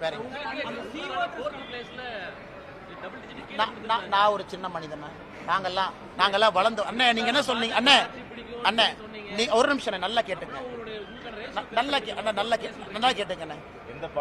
வேற நான் நான் நான் ஒரு சின்ன மனிதன் நாங்கெல்லாம் நாங்கெல்லாம் வளர்ந்தோம் அண்ணே நீங்க என்ன சொன்னீங்க? அண்ணே அண்ணே நீ ஒரு நிமிஷம் நல்லா கேட்டுங்க. ந- நல்லா கே அண்ணா நல்லா கே நல்லா கேட்டுங்க அண்ணே.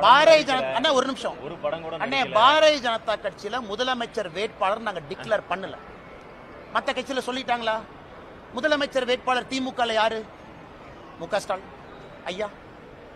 பாரதிய ஜனதா அண்ணா ஒரு நிமிஷம். ஒரு படம் கூட அண்ணே. பாரதிய ஜனதா கட்சியில முதலமைச்சர் வேட்பாளர் நாங்க டிக்ளேர் பண்ணல. மத்த கட்சியில சொல்லிட்டாங்களா? முதலமைச்சர் வேட்பாளர் திமுக யாரு? மு க ஸ்டாலின். ஐயா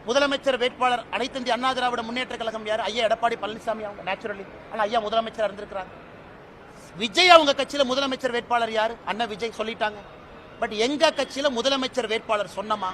முதலமைச்சர் வேட்பாளர் அனைத்து இந்திய அண்ணா திராவிட முன்னேற்ற கழகம் யார்? ஐயா எடப்பாடி பழனிசாமி அவங்க நேச்சுரலி ஆனால் ஐயா முதலமைச்சர் இருந்திருக்கிறாங்க விஜய் அவங்க கட்சியில் முதலமைச்சர் வேட்பாளர் யார்? அண்ணன் விஜய் சொல்லிட்டாங்க. பட் எங்க கட்சியில் முதலமைச்சர் வேட்பாளர் சொன்னமா?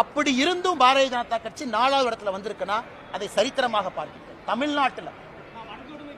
அப்படி இருந்தும் பாரதிய ஜனதா கட்சி நாலாவது இடத்துல வந்திருக்குன்னா அதை சரித்திரமாக பார்க்கிறேன். தமிழ்நாட்டில்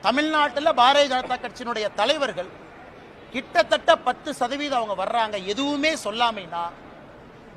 தமிழ்நாட்டில் பாரதிய ஜனதா கட்சியினுடைய தலைவர்கள் கிட்டத்தட்ட பத்து சதவீதம் அவங்க வர்றாங்க. எதுவுமே சொல்லாமைனா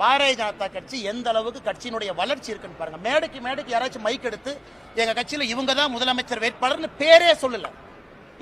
பாரதிய ஜனதா கட்சி எந்த அளவுக்கு கட்சியினுடைய வளர்ச்சி இருக்குன்னு பாருங்க. மேடைக்கு மேடைக்கு யாராச்சும் மைக் எடுத்து எங்க கட்சியில இவங்க தான் முதலமைச்சர் வேட்பாளர்னு பேரே சொல்லல.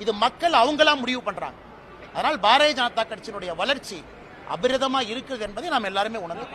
இது மக்கள் அவங்களா முடிவு பண்றாங்க. அதனால் பாரதிய ஜனதா கட்சியினுடைய வளர்ச்சி அபிரதமா இருக்குது என்பதை நாம் எல்லாருமே உணர்ந்து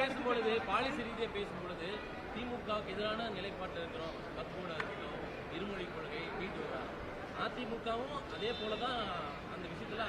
பேசும்பொழுது பாலிசி ரீதியாக பேசும்பொழுது திமுகவுக்கு எதிரான நிலைப்பாட்டில் இருக்கிறோம். வக்போர்டா இருக்கிறோம் இருமொழி கொள்கை மீட்டு வரா அதிமுகவும் அதே போலதான் அந்த விஷயத்துல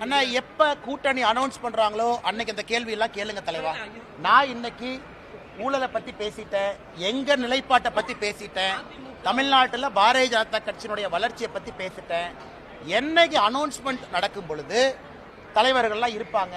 அண்ணா எப்ப கூட்டணி அனௌன்ஸ் பண்றாங்களோ அன்னைக்கு இந்த கேள்வி எல்லாம் கேளுங்க தலைவா. நான் இன்னைக்கு ஊழலை பத்தி பேசிட்டேன் எங்க நிலைப்பாட்டை பத்தி பேசிட்டேன் தமிழ்நாட்டில் பாரதிய ஜனதா கட்சியினுடைய வளர்ச்சியை பத்தி பேசிட்டேன். என்னைக்கு அனௌன்ஸ்மெண்ட் நடக்கும் பொழுது தலைவர்கள்லாம் இருப்பாங்க.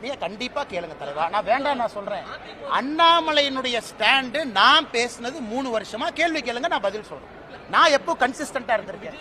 நீங்க கண்டிப்பா கேளுங்க தலைவா. நான் வேண்டாம் நான் சொல்றேன். அண்ணாமலையினுடைய ஸ்டாண்டு நான் பேசினது மூணு வருஷமா கேள்வி கேளுங்க நான் பதில் சொல்றேன். நான் எப்போ கன்சிஸ்டண்ட்டாக இருந்திருக்கேன்?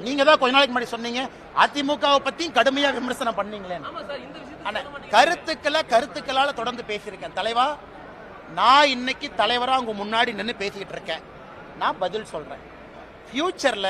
நீங்க தான் கொஞ்ச நாளைக்கு முன்னாடி சொன்னீங்க அதிமுகவை பத்தியும் கடுமையா விமர்சனம் பண்ணீங்களே ஆனா. கருத்துக்களை கருத்துக்களால தொடர்ந்து பேசியிருக்கேன் தலைவா நான் இன்னைக்கு தலைவரா உங்க முன்னாடி நின்று பேசிக்கிட்டு இருக்கேன் நான் பதில் சொல்றேன் ஃபியூச்சர்ல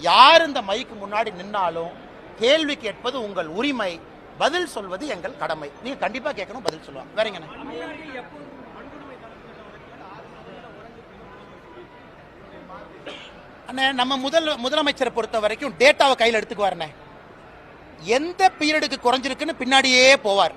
யார் இந்த மைக்கு முன்னாடி நின்னாலும் கேள்வி கேட்பது உங்கள் உரிமை பதில் சொல்வது எங்கள் கடமை நீங்க கண்டிப்பா கேட்கணும் பதில் சொல்லுவாங்க வேறங்கண்ணே அண்ணே நம்ம முதல் முதலமைச்சரை பொறுத்த வரைக்கும் டேட்டாவை கையில் எடுத்துக்குவார்ண்ணே. எந்த பீரியடுக்கு குறைஞ்சிருக்குன்னு பின்னாடியே போவார்.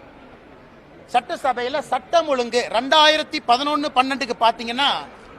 சட்டசபையில் சட்டம் ஒழுங்கு ரெண்டாயிரத்தி பதினொன்று பன்னெண்டுக்கு பார்த்தீங்கன்னா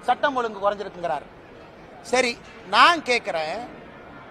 சட்டம் ஒழுங்கு குறைஞ்சிருக்குங்கிறார். சரி நான் கேட்குறேன்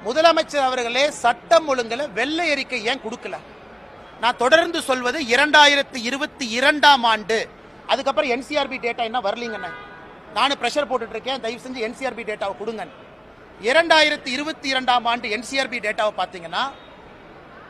முதலமைச்சர் அவர்களே சட்டம் ஒழுங்கில் வெள்ளை அறிக்கை ஏன் கொடுக்கல? நான் தொடர்ந்து சொல்வது இரண்டாயிரத்தி இருபத்தி இரண்டாம் ஆண்டு. அதுக்கப்புறம் என்சிஆர்பி டேட்டா என்ன வரலீங்கண்ணே? நானும் ப்ரெஷர் போட்டுட்டு இருக்கேன் தயவு செஞ்சு என்சிஆர்பி டேட்டாவை கொடுங்க இரண்டாயிரத்தி இருபத்தி இரண்டாம் ஆண்டு என்சிஆர்பி டேட்டாவை பார்த்தீங்கன்னா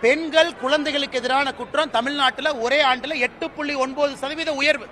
பெண்கள் குழந்தைகளுக்கு எதிரான குற்றம் தமிழ்நாட்டில் ஒரே ஆண்டில் எட்டு புள்ளி ஒன்பது சதவீத உயர்வு.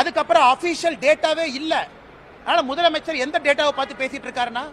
அதுக்கப்புறம் அஃபீஷியல் டேட்டாவே இல்லை. அதனால் முதலமைச்சர் எந்த டேட்டாவை பார்த்து பேசிட்டு இருக்காருன்னா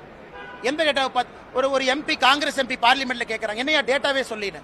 எந்த டேட்டாவை பார்த்து ஒரு ஒரு எம்பி காங்கிரஸ் எம்பி பார்லிமெண்ட்டில் கேட்குறாங்க என்னையா டேட்டாவே சொல்லிடு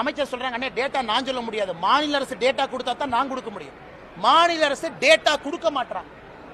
அமைச்சர் சொல்கிறாங்க அண்ணே டேட்டா நான் சொல்ல முடியாது. மாநில அரசு டேட்டா கொடுத்தா தான் நான் கொடுக்க முடியும். மாநில அரசு டேட்டா கொடுக்க மாட்டாங்க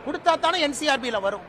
கொடுத்தா தானே என்சிஆர்பியில் வரும்.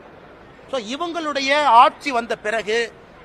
ஸோ இவங்களுடைய ஆட்சி வந்த பிறகு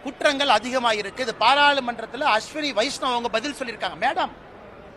குற்றங்கள் அதிகமாக இருக்கு இது பாராளுமன்றத்தில் அஸ்வினி வைஷ்ணவ் அவங்க பதில் சொல்லியிருக்காங்க. மேடம்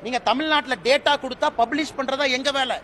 நீங்க தமிழ்நாட்டில் டேட்டா கொடுத்தா பப்ளிஷ் பண்றதா எங்க வேலை?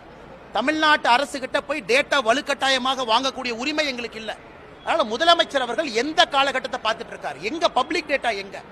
தமிழ்நாட்டு அரசு கிட்ட போய் டேட்டா வலுக்கட்டாயமாக வாங்கக்கூடிய உரிமை எங்களுக்கு இல்லை. அதனால முதலமைச்சர் அவர்கள் எந்த காலகட்டத்தை பார்த்துட்டு இருக்காரு எங்க பப்ளிக் டேட்டா எங்க?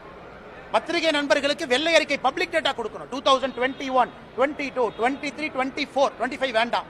பத்திரிகை நண்பர்களுக்கு வெள்ளை அறிக்கை பப்ளிக் டேட்டா கொடுக்கணும். Two thousand twenty one twenty two twenty three twenty four twenty five வேண்டாம்.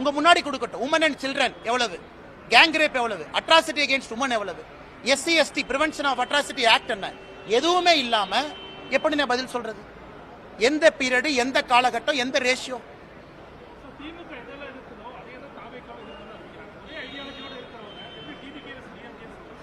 உங்க முன்னாடி கொடுக்கட்டும். உமன் அண்ட் சில்ட்ரன் எவ்வளவு? கேங் ரேப் எவ்வளவு? அட்ராசிட்டி அகேன்ஸ்ட் உமன் எவ்வளவு? SC ST prevention of atrocity act என்ன? எதுவுமே இல்லாம எப்படி நான் பதில் சொல்றது? எந்த பீரியடு எந்த காலகட்டம் எந்த ரேஷியோ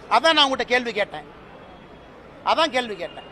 அதான் நான் உங்கள்கிட்ட கேள்வி கேட்டேன். அதான் கேள்வி கேட்டேன்.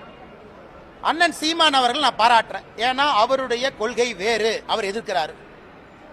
அண்ணன் சீமான் அவர்கள் நான் பாராட்டுறேன். ஏன்னா அவருடைய கொள்கை வேறு. அவர் எதிர்க்கிறாரு.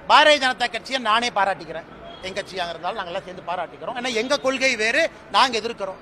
பாரதிய ஜனதா கட்சியை நானே பாராட்டிக்கிறேன். எங்க கட்சியாக இருந்தாலும் நாங்களாம் சேர்ந்து பாராட்டிக்கிறோம். ஏன்னா எங்க கொள்கை வேறு நாங்கள் எதிர்க்கிறோம்.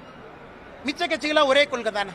மிச்ச கட்சிகளாக ஒரே கொள்கை தானே?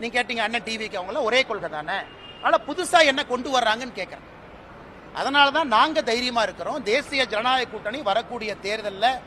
நீங்கள் கேட்டீங்க அண்ணன் டிவிக்கு அவங்களாம் ஒரே கொள்கை தானே? ஆனால் புதுசாக என்ன கொண்டு வர்றாங்கன்னு கேட்குறேன் அதனால தான் நாங்கள் தைரியமா இருக்கிறோம். தேசிய ஜனநாயக கூட்டணி வரக்கூடிய தேர்தலில்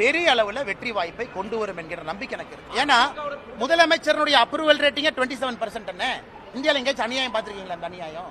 பெரிய அளவில் வெற்றி வாய்ப்பை கொண்டு வரும் என்கிற நம்பிக்கை எனக்கு இருக்கு. ஏன்னா முதலமைச்சருடைய அப்ரூவல் ரேட்டிங்கே டுவெண்ட்டி செவன் பர்சன்ட் என்ன இந்தியாவில் எங்கேயாச்சும் அநியாயம் பார்த்துருக்கீங்களா அந்த அநியாயம்?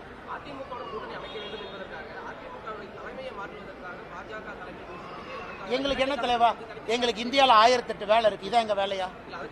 எங்களுக்கு என்ன தலைவா? எங்களுக்கு இந்தியாவில் ஆயிரத்தெட்டு வேலை இருக்கு. இதான் எங்க வேலையா?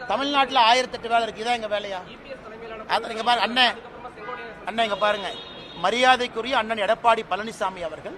தமிழ்நாட்டில் ஆயிரத்தெட்டு வேலை இருக்கு. இதான் எங்க வேலையா? அதை தலைமையிலான அது பாருங்க அண்ணன் அண்ணன் இங்க பாருங்க. மரியாதைக்குரிய அண்ணன் எடப்பாடி பழனிசாமி அவர்கள்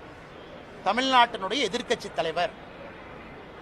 தமிழ்நாட்டினுடைய எதிர்க்கட்சி தலைவர்.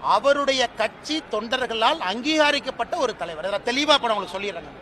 அவருடைய கட்சி தொண்டர்களால் அங்கீகரிக்கப்பட்ட ஒரு தலைவர். அதை தெளிவாக இப்ப உங்களுக்கு சொல்லிடுறேங்க.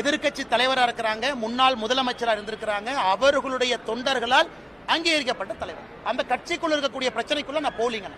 எதிர்க்கட்சி தலைவராக இருக்கிறாங்க முன்னாள் முதலமைச்சராக இருந்திருக்கிறாங்க. அவர்களுடைய தொண்டர்களால் அங்கீகரிக்கப்பட்ட தலைவர். அந்த கட்சிக்குள்ள இருக்கக்கூடிய பிரச்சனைக்குள்ள நான் போலிங்க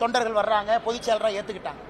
தொண்டர்கள் வர்றாங்க பொதுச் செயலரா ஏத்துக்கிட்டாங்க.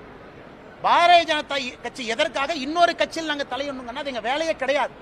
பாரதிய ஜனதா கட்சி எதற்காக இன்னொரு கட்சியில் நாங்கள் தலையிடணுங்கன்னா அது எங்க வேலையே கிடையாது.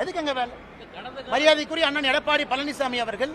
எதுக்கு எங்க வேலை? மரியாதைக்குரிய அண்ணன் எடப்பாடி பழனிசாமி அவர்கள்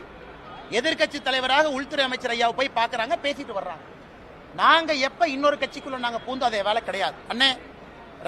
எதிர்க்கட்சி தலைவராக உள்துறை அமைச்சர் ஐயாவை போய் பார்க்குறாங்க பேசிட்டு வர்றாங்க. நாங்க எப்ப இன்னொரு கட்சிக்குள்ள நாங்க பூந்து அதே வேலை கிடையாது. அண்ணே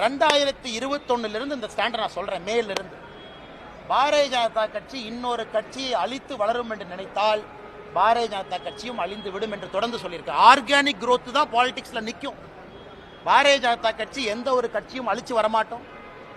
ரெண்டாயிரத்தி இருபத்தொன்னுல இருந்து இந்த ஸ்டாண்டை நான் சொல்றேன் மேல இருந்து. பாரதிய ஜனதா கட்சி இன்னொரு கட்சியை அழித்து வளரும் என்று நினைத்தால் பாரதிய ஜனதா கட்சியும் அழிந்து விடும் என்று தொடர்ந்து சொல்லியிருக்கு. ஆர்கானிக் growth தான் பாலிடிக்ஸில் நிற்கும் பாரதிய ஜனதா கட்சி எந்த ஒரு கட்சியும் அழிச்சு வரமாட்டோம்.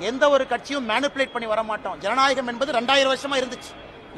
எந்த ஒரு கட்சியும் மேனிப்புலேட் பண்ணி வரமாட்டோம். ஜனநாயகம் என்பது ரெண்டாயிரம் வருஷமா இருந்துச்சு.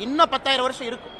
இன்னும் பத்தாயிரம் வருஷம் இருக்கும்.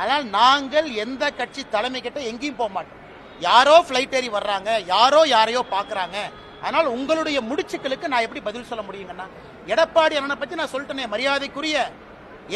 அதனால் நாங்கள் எந்த கட்சி தலைமை கிட்ட எங்கேயும் போக மாட்டோம். யாரோ ஃப்ளைட் ஏறி வர்றாங்க யாரோ யாரையோ பார்க்குறாங்க. அதனால் உங்களுடைய முடிச்சுக்களுக்கு நான் எப்படி பதில் சொல்ல முடியுங்கன்னா எடப்பாடி அண்ணனை பற்றி நான் சொல்லிட்டேனே மரியாதைக்குரிய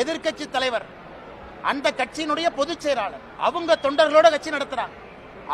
எதிர்க்கட்சி தலைவர். அந்த கட்சியினுடைய பொதுச் செயலாளர். அவங்க தொண்டர்களோட கட்சி நடத்துறாங்க.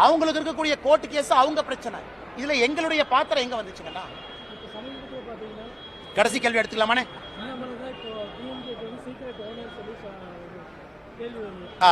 அவங்களுக்கு இருக்கக்கூடிய கோர்ட்டு கேஸ் அவங்க பிரச்சனை. இதுல எங்களுடைய பாத்திரம் எங்க வந்துச்சுங்களா கடைசி கேள்வி எடுத்துக்கலாமானே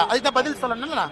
அதுதான் பதில் சொல்லணும்ல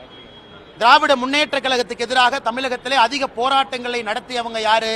திராவிட முன்னேற்ற கழகத்துக்கு எதிராக தமிழகத்திலே அதிக போராட்டங்களை நடத்தியவங்க யாரு?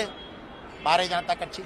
பாரதிய ஜனதா கட்சி.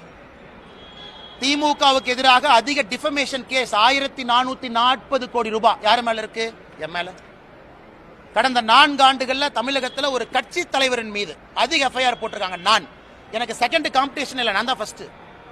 திமுகவுக்கு எதிராக அதிக டிஃபமேஷன் கேஸ் ஆயிரத்தி நானூத்தி நாற்பது கோடி ரூபாய். யார் மேல இருக்கு? என் மேல. கடந்த நான்கு ஆண்டுகள்ல தமிழகத்துல ஒரு கட்சி தலைவரின் மீது அதிக எஃப்ஐஆர் போட்டிருக்காங்க. நான். எனக்கு செகண்ட் காம்படிஷன் இல்லை நான் தான் ஃபர்ஸ்ட்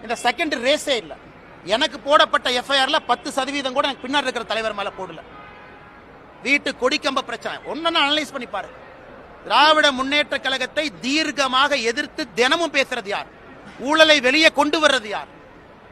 இந்த செகண்ட் ரேஸே இல்லை. எனக்கு போடப்பட்ட எஃப்ஐஆர்ல பத்து சதவீதம் கூட எனக்கு பின்னாடி இருக்கிற தலைவர் மேல போடல. வீட்டு கொடிக்கம்ப பிரச்சனை ஒன்னு அனலைஸ் பண்ணி பாரு. திராவிட முன்னேற்ற கழகத்தை தீர்க்கமாக எதிர்த்து தினமும் பேசுறது யார்? ஊழலை வெளியே கொண்டு வர்றது யார்?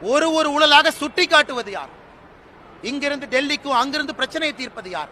ஒரு ஒரு ஊழலாக சுட்டி காட்டுவது யார்? இங்கிருந்து டெல்லிக்கும் அங்கிருந்து பிரச்சனையை தீர்ப்பது யார்?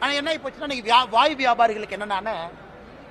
ஆனால் என்ன போச்சுன்னா இன்னைக்கு வியா- வாய் வியாபாரிகளுக்கு என்னன்னா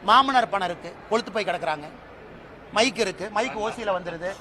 மாமனார் பணம் இருக்கு கொளுத்து போய் கிடக்குறாங்க. மைக் இருக்கு மைக் ஓசியில் வந்துருது.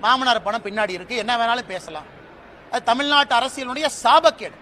மாமனார் பணம் பின்னாடி இருக்கு என்ன வேணாலும் பேசலாம். அது தமிழ்நாட்டு அரசியலுடைய சாபக்கேடு.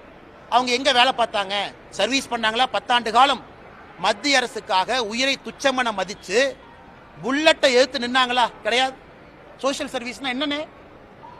அவங்க எங்க வேலை பார்த்தாங்க? சர்வீஸ் பண்ணாங்களா? பத்தாண்டு காலம். மத்திய அரசுக்காக உயிரை துச்சமென மதிச்சு புல்லட்டை எடுத்து நின்னாங்களா? கிடையாது. சோஷியல் சர்வீஸ்னா என்னன்னு?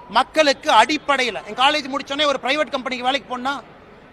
மக்களுக்கு அடிப்படையில். என் காலேஜ் முடிச்சோடனே ஒரு பிரைவேட் கம்பெனிக்கு வேலைக்கு போனா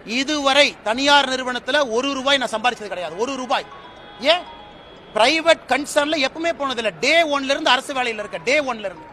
இதுவரை தனியார் நிறுவனத்தில் ஒரு ரூபாய் நான் சம்பாதிச்சது கிடையாது. ஒரு ரூபாய். ஏன்? பிரைவேட் கன்சர்ன்ல எப்பவுமே போனதில்லை. டே ஒன்ல இருந்து அரசு வேலையில் இருக்க. டே ஒன்ல இருந்து.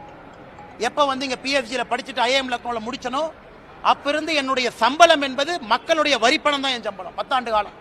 எப்ப வந்து இங்க பிஎஃப்ஜியில் படிச்சுட்டு ஐஏஎம் லக்கோல முடிச்சனோ அப்பிருந்து என்னுடைய சம்பளம் என்பது மக்களுடைய வரிப்பணம் தான் என் சம்பளம். பத்தாண்டு காலம்.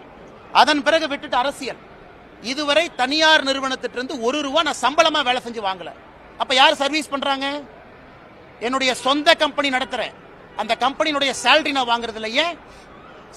அதன் பிறகு விட்டுட்டு அரசியல். இதுவரை தனியார் நிறுவனத்திட்டிருந்து ஒரு ரூபா நான் சம்பளமா வேலை செஞ்சு வாங்கல. அப்ப யார் சர்வீஸ் பண்றாங்க? என்னுடைய சொந்த கம்பெனி நடத்துகிறேன் அந்த கம்பெனியுடைய சேலரி நான் வாங்குறது இல்லை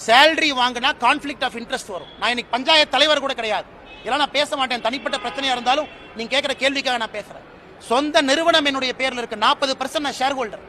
சேலரி வாங்கினா கான்ஃபிளிக்ட் ஆஃப் இன்ட்ரெஸ்ட் வரும். நான் இன்னைக்கு பஞ்சாயத்து தலைவர் கூட கிடையாது. இதெல்லாம் நான் பேச மாட்டேன். தனிப்பட்ட பிரச்சனையா இருந்தாலும் நீங்க கேட்கிற கேள்விக்காக நான் பேசுறேன். சொந்த நிறுவனம் என்னுடைய பேர்ல இருக்கு. நாற்பது பர்சன்ட் நான் ஷேர் ஹோல்டர்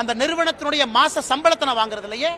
அந்த நிறுவனத்தினுடைய மாச சம்பளத்தை நான் வாங்குறது இல்லையே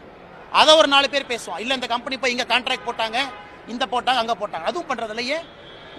அதை ஒரு நாலு பேர் பேசுவோம் இல்லை இந்த கம்பெனி போய் இங்கே கான்ட்ராக்ட் போட்டாங்க இந்த போட்டாங்க அங்கே போட்டாங்க. அதுவும் பண்ணுறதுலையே இல்லையே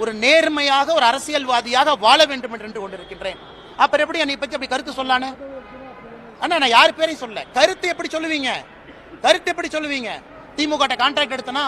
ஒரு நேர்மையாக ஒரு அரசியல்வாதியாக வாழ வேண்டும் என்று கொண்டிருக்கின்றேன். அப்புறம் எப்படி என்னை பற்றி அப்படி கருத்து சொல்லானே? அண்ணா நான் யார் பேரையும் சொல்ல கருத்து எப்படி சொல்லுவீங்க? கருத்து எப்படி சொல்லுவீங்க? திமுக கான்ட்ராக்ட் எடுத்தனா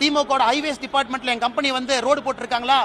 திமுக ஹைவேஸ் டிபார்ட்மெண்ட்ல என் கம்பெனி வந்து ரோடு போட்டிருக்காங்களா?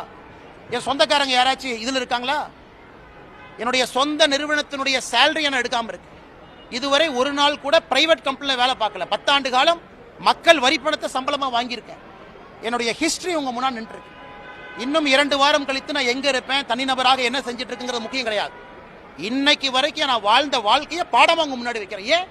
என் சொந்தக்காரங்க யாராச்சும் இதில் இருக்காங்களா? என்னுடைய சொந்த நிறுவனத்தினுடைய சேலரி என எடுக்காமல் இருக்கு. இதுவரை ஒரு நாள் கூட பிரைவேட் கம்பெனியில் வேலை பார்க்கல. பத்தாண்டு காலம் மக்கள் வரி பணத்தை சம்பளமாக வாங்கியிருக்கேன். என்னுடைய ஹிஸ்டரி உங்க முன்னாடி நின்றுருக்கு. இன்னும் இரண்டு வாரம் கழித்து நான் எங்க இருப்பேன்? தனிநபராக என்ன செஞ்சுட்டு இருக்குங்கிறது முக்கியம் கிடையாது. இன்னைக்கு வரைக்கும் நான் வாழ்ந்த வாழ்க்கையை பாடம் அவங்க முன்னாடி வைக்கிறேன். ஏன்?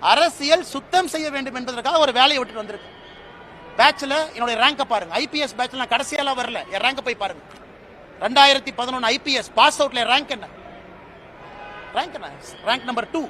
அரசியல் சுத்தம் செய்ய வேண்டும் என்பதற்காக ஒரு வேலையை விட்டுட்டு வந்திருக்கு பேட்ச்ல என்னுடைய ரேங்கை பாருங்க. ஐபிஎஸ் பேட்ச்ல நான் கடைசியெல்லாம் வரல. என் ரேங்கை போய் பாருங்க. ரெண்டாயிரத்தி பதினொன்று ஐபிஎஸ் பாஸ் அவுட்ல ரேங்க் என்ன? ரேங்க் என்ன? ரேங்க் நம்பர் டூ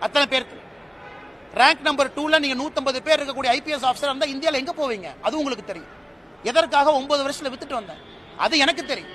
அத்தனை பேருக்கு. ரேங்க் நம்பர் டூல நீங்க 150 பேர் இருக்கக்கூடிய ஐபிஎஸ் ஆஃபீஸர் இருந்தால் இந்தியாவில் எங்க போவீங்க? அது உங்களுக்கு தெரியும். எதற்காக ஒன்பது வருஷத்தில் வித்துட்டு வந்தேன்? அது எனக்கு தெரியும்.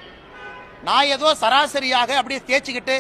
நான் ஏதோ சராசரியாக அப்படியே தேய்ச்சிக்கிட்டு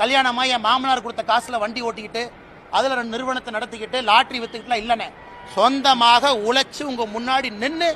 கல்யாணமாக என் மாமனார் கொடுத்த காசில் வண்டி ஓட்டிக்கிட்டு அதில் ரெண்டு நிறுவனத்தை நடத்திக்கிட்டு லாட்ரி வித்துக்கிட்டுலாம் இல்லைண்ணே. சொந்தமாக உழைச்சி உங்கள் முன்னாடி நின்று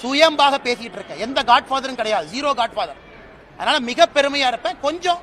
சுயம்பாக பேசிக்கிட்டு இருக்கேன். எந்த காட்ஃபாதரும் கிடையாது. ஜீரோ காட்ஃபாதர் அதனால் மிக பெருமையாக இருப்பேன். கொஞ்சம்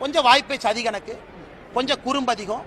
கொஞ்சம் வாய்ப்பேச்சு அதிகம் எனக்கு. கொஞ்சம் குறும்பு அதிகம்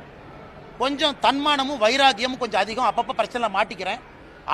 கொஞ்சம் தன்மானமும் வைராகியமும் கொஞ்சம் அதிகம். அப்பப்போ பிரச்சனை மாட்டிக்கிறேன்.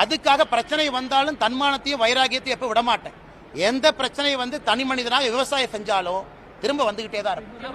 அதுக்காக பிரச்சனை வந்தாலும் தன்மானத்தையும் வைராகியத்தையும் எப்போ விட மாட்டேன் எந்த பிரச்சனை வந்து தனி மனிதனாக விவசாயம் செஞ்சாலும் திரும்ப வந்துகிட்டே தான் இருக்கும்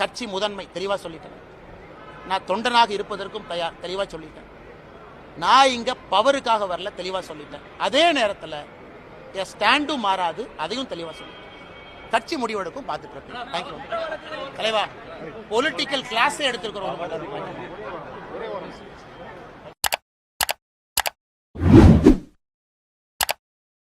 கட்சி முதன்மை தெளிவா சொல்லிட்டேன். நான் தொண்டனாக இருப்பதற்கும் தயார் தெளிவா சொல்லிட்டேன். நான் இங்க பவருக்காக வரல தெளிவா சொல்லிட்டேன். அதே நேரத்தில் என் ஸ்டாண்டும் மாறாது அதையும் தெளிவா சொல்லிட்டேன். கட்சி முடிவெடுக்கும் பார்த்துட்டு இருக்கேன். தேங்க்யூ தலைவா பொலிட்டிக்கல் கிளாஸே எடுத்துருக்கிறோம்.